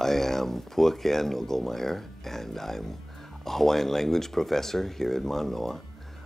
I am Puakea Nogelmeier, and I'm a Hawaiian language professor here at Manoa.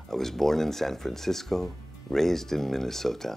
I was born in San Francisco, raised in Minnesota,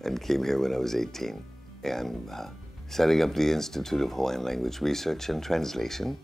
and came here when I was 18. I'm uh, setting up the Institute of Hawaiian Language Research and Translation,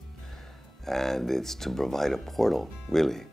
and it's to provide a portal, really,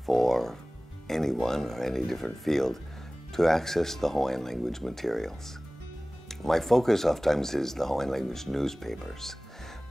for anyone or any different field to access the Hawaiian language materials. My focus oftentimes is the Hawaiian language newspapers,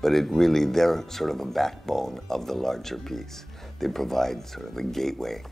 but it really, they're sort of a backbone of the larger piece. They provide sort of a gateway,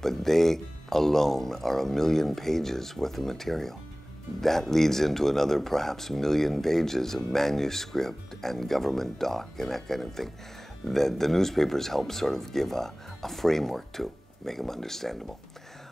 but they alone are a million pages worth of material. That leads into another perhaps million pages of manuscript and government doc and that kind of thing that the newspapers help sort of give a, a framework to, make them understandable.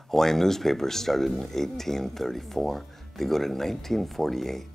Hawaiian newspapers started in 1834. They go to 1948.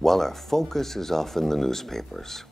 While our focus is often the newspapers,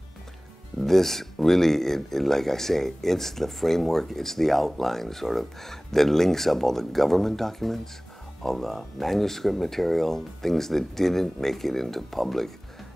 this really, it, it, like I say, it's the framework, it's the outline sort of that links up all the government documents, all the manuscript material, things that didn't make it into public,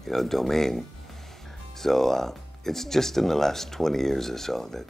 you know, domain. So uh, it's just in the last 20 years or so that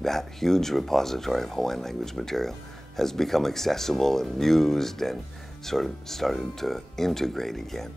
that huge repository of Hawaiian language material has become accessible and used and sort of started to integrate again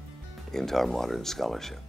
into our modern scholarship.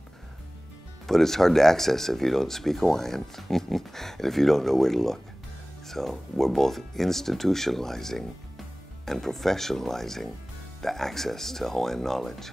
But it's hard to access if you don't speak Hawaiian and if you don't know where to look. So we're both institutionalizing and professionalizing the access to Hawaiian knowledge.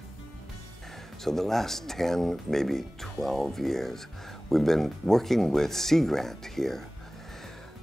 So the last 10, maybe 12 years, we've been working with Sea Grant here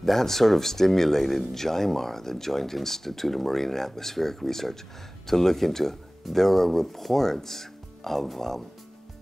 that sort of stimulated JIMAR, the Joint Institute of Marine and Atmospheric Research, to look into, there are reports of um,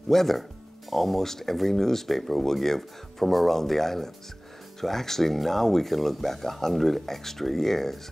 weather. Almost every newspaper will give from around the islands. So actually now we can look back a hundred extra years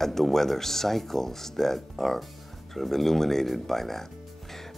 at the weather cycles that are sort of illuminated by that.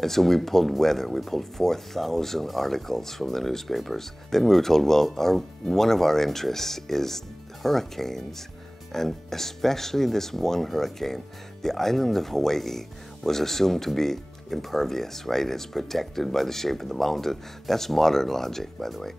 And so we pulled weather. We pulled 4,000 articles from the newspapers. Then we were told, well, our, one of our interests is hurricanes, and especially this one hurricane. The island of Hawaii was assumed to be impervious, right? It's protected by the shape of the mountain. That's modern logic, by the way.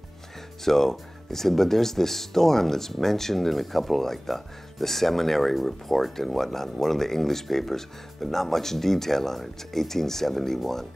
So they said, but there's this storm that's mentioned in a couple like the the seminary report and whatnot, one of the English papers, but not much detail on it. It's 1871.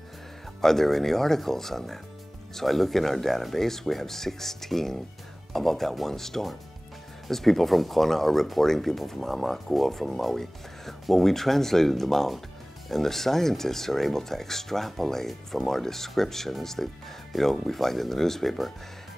Are there any articles on that? So I look in our database, we have 16 about that one storm. There's people from Kona are reporting, people from Hamakua, from Maui. Well, we translated them out, and the scientists are able to extrapolate from our descriptions that you know we find in the newspaper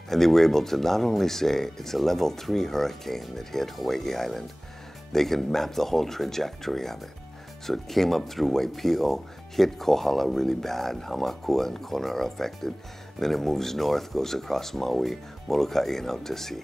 and they were able to not only say it's a level three hurricane that hit Hawaii Island, they can map the whole trajectory of it. So it came up through Waipio, hit Kohala really bad, Hamakua and Kona are affected. Then it moves north, goes across Maui, Molokai, and out to sea.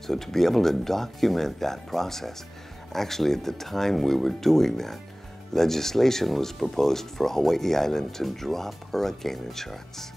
So to be able to document that process, actually at the time we were doing that, legislation was proposed for Hawaii Island to drop hurricane insurance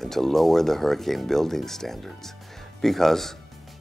and to lower the hurricane building standards because,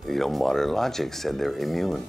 you know, modern logic said they're immune.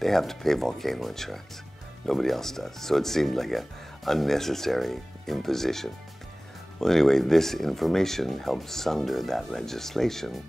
They have to pay volcano insurance. Nobody else does. So it seemed like an unnecessary imposition. Well, anyway, this information helped sunder that legislation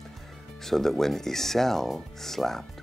so that when Iselle slapped,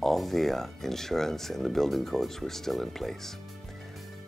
all the uh, insurance and the building codes were still in place.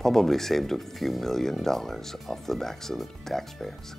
Probably saved a few million dollars off the backs of the taxpayers.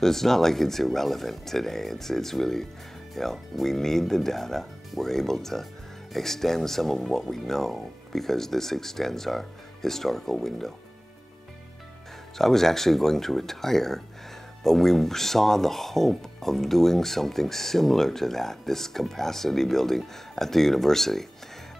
So it's not like it's irrelevant today. It's, it's really, you know, we need the data. We're able to extend some of what we know because this extends our historical window. So I was actually going to retire, but we saw the hope of doing something similar to that, this capacity building at the university.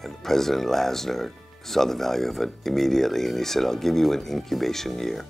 And President Lassner saw the value of it immediately and he said, I'll give you an incubation year.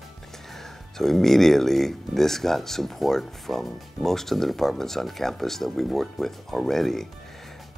So immediately, this got support from most of the departments on campus that we worked with already,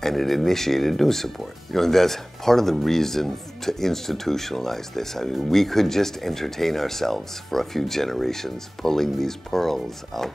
and it initiated new support. You know, that's part of the reason to institutionalize this. I mean, we could just entertain ourselves for a few generations, pulling these pearls out.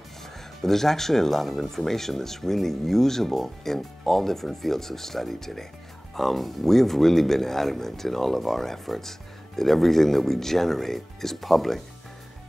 But there's actually a lot of information that's really usable in all different fields of study today. Um, we have really been adamant in all of our efforts that everything that we generate is public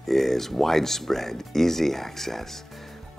is widespread, easy access.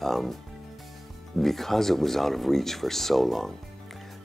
um, because it was out of reach for so long,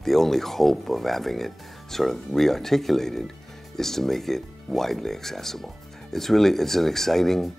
the only hope of having it sort of re-articulated is to make it widely accessible. It's really, it's an exciting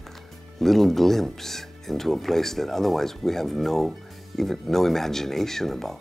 little glimpse into a place that otherwise we have no, even no imagination about.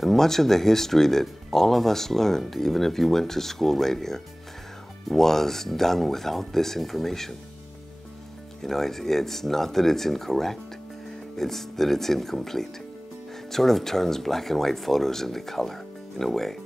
And much of the history that all of us learned, even if you went to school right here, was done without this information. You know, it's, it's not that it's incorrect, it's that it's incomplete. It sort of turns black and white photos into color, in a way,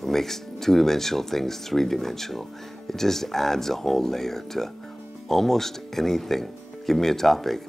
or makes two-dimensional things three-dimensional. It just adds a whole layer to almost anything. Give me a topic,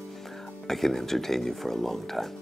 I can entertain you for a long time.